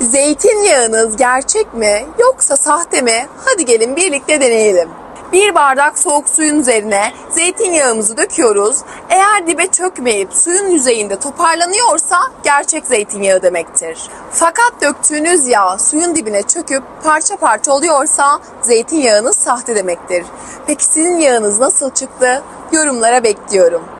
Zeytinyağınız gerçek mi yoksa sahte mi? Hadi gelin birlikte deneyelim. Bir bardak soğuk suyun üzerine zeytinyağımızı döküyoruz. Eğer dibe çökmeyip suyun yüzeyinde toparlanıyorsa gerçek zeytinyağı demektir. Fakat döktüğünüz yağ suyun dibine çöküp parça parça oluyorsa zeytinyağınız sahte demektir. Peki sizin yağınız nasıl çıktı? Yorumlara bekliyorum.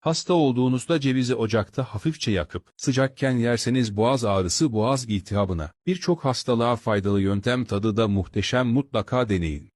Hasta olduğunuzda cevizi ocakta hafifçe yakıp sıcakken yerseniz boğaz ağrısı boğaz iltihabına birçok hastalığa faydalı yöntem tadı da muhteşem mutlaka deneyin.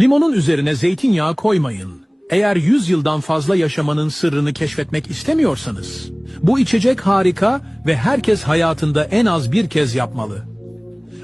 Limonun üzerine zeytinyağı koymayın. Eğer 100 yıldan fazla yaşamanın sırrını keşfetmek istemiyorsanız, bu içecek harika ve herkes hayatında en az bir kez yapmalı.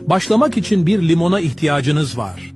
Başlamak için bir limona ihtiyacınız var.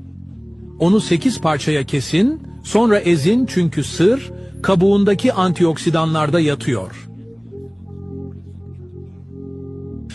Onu 8 parçaya kesin, sonra ezin çünkü sır, kabuğundaki antioksidanlarda yatıyor.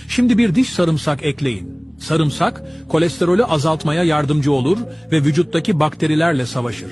Şimdi bir diş sarımsak ekleyin. Sarımsak, kolesterolü azaltmaya yardımcı olur ve vücuttaki bakterilerle savaşır.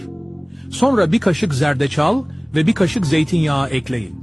Sonra bir kaşık zerdeçal ve bir kaşık zeytinyağı ekleyin.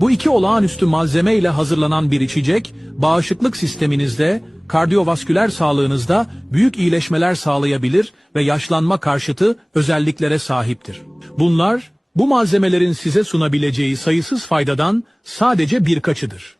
Bu iki olağanüstü malzeme ile hazırlanan bir içecek, bağışıklık sisteminizde, kardiyovasküler sağlığınızda büyük iyileşmeler sağlayabilir ve yaşlanma karşıtı özelliklere sahiptir. Bunlar, bu malzemelerin size sunabileceği sayısız faydadan sadece birkaçıdır.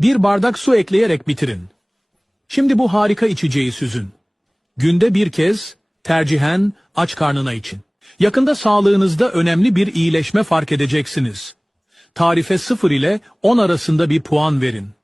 Bir bardak su ekleyerek bitirin. Şimdi bu harika içeceği süzün. Günde bir kez, tercihen aç karnına için. Yakında sağlığınızda önemli bir iyileşme fark edeceksiniz. Tarife 0 ile 10 arasında bir puan verin.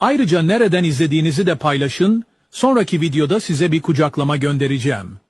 Ayrıca nereden izlediğinizi de paylaşın, sonraki videoda size bir kucaklama göndereceğim.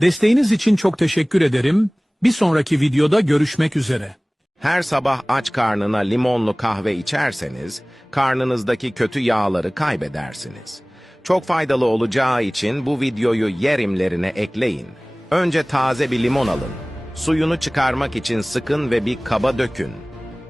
Desteğiniz için çok teşekkür ederim. Bir sonraki videoda görüşmek üzere. Her sabah aç karnına limonlu kahve içerseniz, karnınızdaki kötü yağları kaybedersiniz. Çok faydalı olacağı için bu videoyu yerimlerine ekleyin. Önce taze bir limon alın. Suyunu çıkarmak için sıkın ve bir kaba dökün.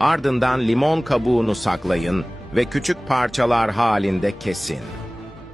Ardından limon kabuğunu saklayın ve küçük parçalar halinde kesin.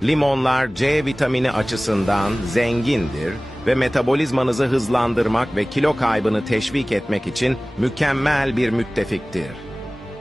Limonlar C vitamini açısından zengindir ve metabolizmanızı hızlandırmak ve kilo kaybını teşvik etmek için mükemmel bir müttefiktir.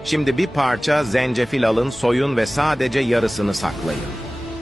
Şimdi bir parça zencefil alın, soyun ve sadece yarısını saklayın.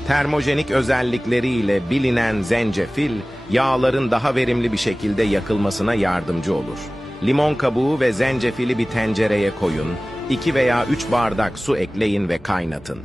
Termojenik özellikleriyle bilinen zencefil, yağların daha verimli bir şekilde yakılmasına yardımcı olur. Limon kabuğu ve zencefili bir tencereye koyun, 2 veya 3 bardak su ekleyin ve kaynatın.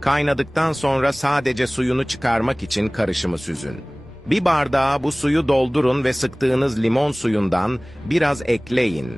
Kaynadıktan sonra sadece suyunu çıkarmak için karışımı süzün. Bir bardağa bu suyu doldurun ve sıktığınız limon suyundan biraz ekleyin.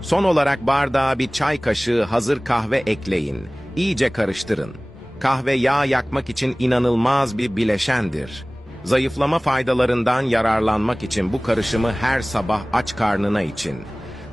Son olarak bardağa bir çay kaşığı hazır kahve ekleyin. İyice karıştırın. Kahve yağ yakmak için inanılmaz bir bileşendir. Zayıflama faydalarından yararlanmak için bu karışımı her sabah aç karnına için.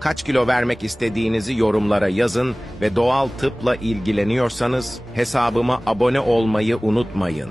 Kaç kilo vermek istediğinizi yorumlara yazın ve doğal tıpla ilgileniyorsanız hesabıma abone olmayı unutmayın.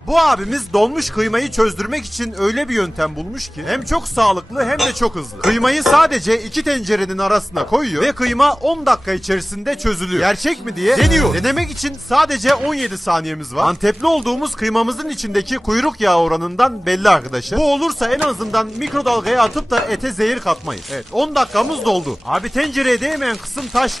Bu abimiz donmuş kıymayı çözdürmek için öyle bir yöntem bulmuş ki hem çok sağlıklı hem de çok hızlı. Kıymayı sadece iki tencerenin arasına koyuyor ve kıyma 10 dakika içerisinde çözülüyor. Gerçek mi diye deniyor. Denemek için sadece 17 saniyemiz var. Antepli olduğumuz kıymamızın içindeki kuyruk yağı oranından belli arkadaşlar. Bu olursa en azından mikrodalgaya atıp da ete zehir katmayız. Evet 10 dakikamız doldu. Abi tencereye değmeyen kısım taş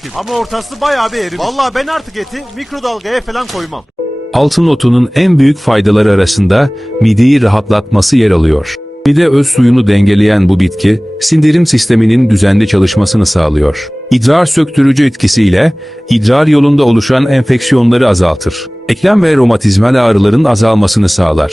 gibi ama ortası bayağı bir erimiş. Vallahi ben artık eti mikrodalgaya falan koymam. Altın otunun en büyük faydaları arasında mideyi rahatlatması yer alıyor. Mide öz suyunu dengeleyen bu bitki, sindirim sisteminin düzenli çalışmasını sağlıyor. İdrar söktürücü etkisiyle idrar yolunda oluşan enfeksiyonları azaltır. Eklem ve romatizmal ağrıların azalmasını sağlar.